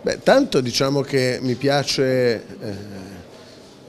Beh, tanto diciamo che mi piace, eh,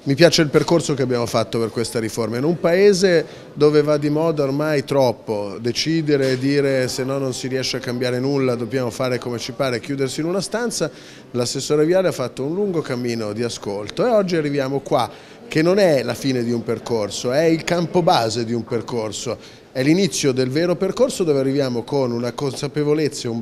mi piace, il percorso che abbiamo fatto per questa riforma. In un paese dove va di moda ormai troppo decidere e dire se no non si riesce a cambiare nulla, dobbiamo fare come ci pare, chiudersi in una stanza, l'assessore Viale ha fatto un lungo cammino di ascolto e oggi arriviamo qua che non è la fine di un percorso, è il campo base di un percorso, è l'inizio del vero percorso dove arriviamo con una consapevolezza e un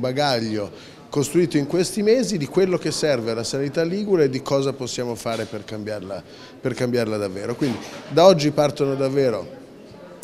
bagaglio costruito in questi mesi di quello che serve alla sanità ligure e di cosa possiamo fare per cambiarla, per cambiarla davvero. Quindi da oggi partono davvero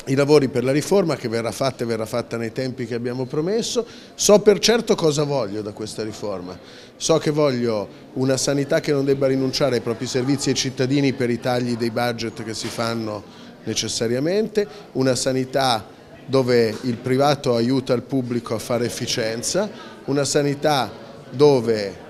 i lavori per la riforma che verrà fatta e verrà fatta nei tempi che abbiamo promesso. So per certo cosa voglio da questa riforma. So che voglio una sanità che non debba rinunciare ai propri servizi ai cittadini per i tagli dei budget che si fanno necessariamente, una sanità dove il privato aiuta il pubblico a fare efficienza, una sanità dove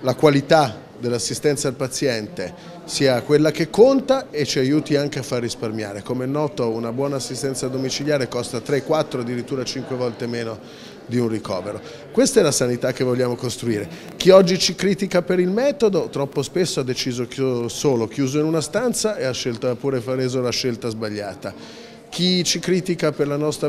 la qualità dell'assistenza al paziente sia quella che conta e ci aiuti anche a far risparmiare. Come è noto una buona assistenza domiciliare costa 3, 4, addirittura 5 volte meno di un ricovero. Questa è la sanità che vogliamo costruire. Chi oggi ci critica per il metodo troppo spesso ha deciso solo chiuso in una stanza e ha scelto, pure reso la scelta sbagliata. Chi ci critica per la nostra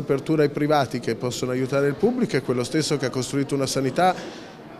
apertura ai privati che possono aiutare il pubblico è quello stesso che ha costruito una sanità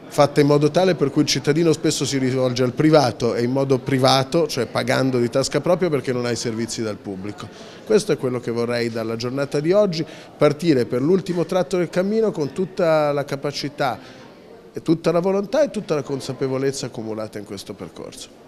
fatta in modo tale per cui il cittadino spesso si rivolge al privato e in modo privato, cioè pagando di tasca propria perché non ha i servizi dal pubblico. Questo è quello che vorrei dalla giornata di oggi, partire per l'ultimo tratto del cammino con tutta la capacità, tutta la volontà e tutta la consapevolezza accumulata in questo percorso.